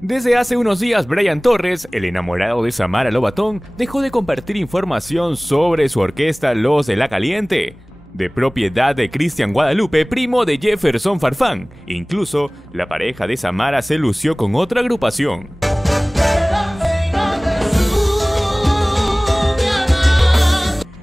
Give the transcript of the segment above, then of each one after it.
Desde hace unos días, Brian Torres, el enamorado de Samara Lobatón, dejó de compartir información sobre su orquesta Los de la Caliente, de propiedad de Cristian Guadalupe, primo de Jefferson Farfán. Incluso, la pareja de Samara se lució con otra agrupación.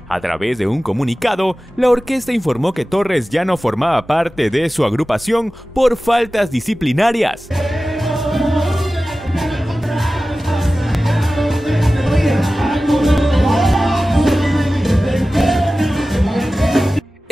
A través de un comunicado, la orquesta informó que Torres ya no formaba parte de su agrupación por faltas disciplinarias.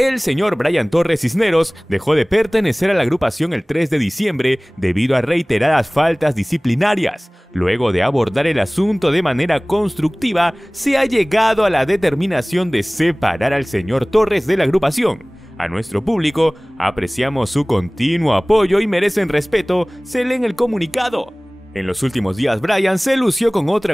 El señor Brian Torres Cisneros dejó de pertenecer a la agrupación el 3 de diciembre debido a reiteradas faltas disciplinarias. Luego de abordar el asunto de manera constructiva, se ha llegado a la determinación de separar al señor Torres de la agrupación. A nuestro público apreciamos su continuo apoyo y merecen respeto, se lee en el comunicado. En los últimos días, Brian se lució con otra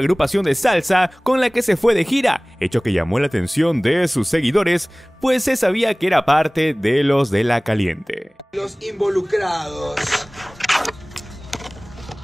agrupación de salsa con la que se fue de gira, hecho que llamó la atención de sus seguidores, pues se sabía que era parte de los de la caliente. Los involucrados.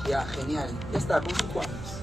Ya, genial. Ya está, con sus Juanes.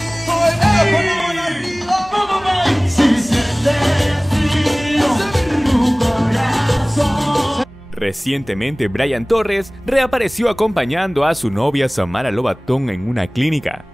Recientemente, Brian Torres reapareció acompañando a su novia Samara Lobatón en una clínica.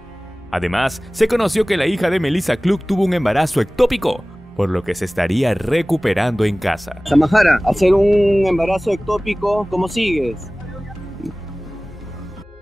Además, se conoció que la hija de Melissa Klug tuvo un embarazo ectópico, por lo que se estaría recuperando en casa. Samahara, hacer un embarazo ectópico, ¿cómo sigues?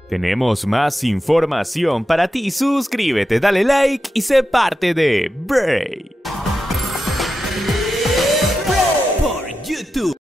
Tenemos más información para ti, suscríbete, dale like y sé parte de Bray.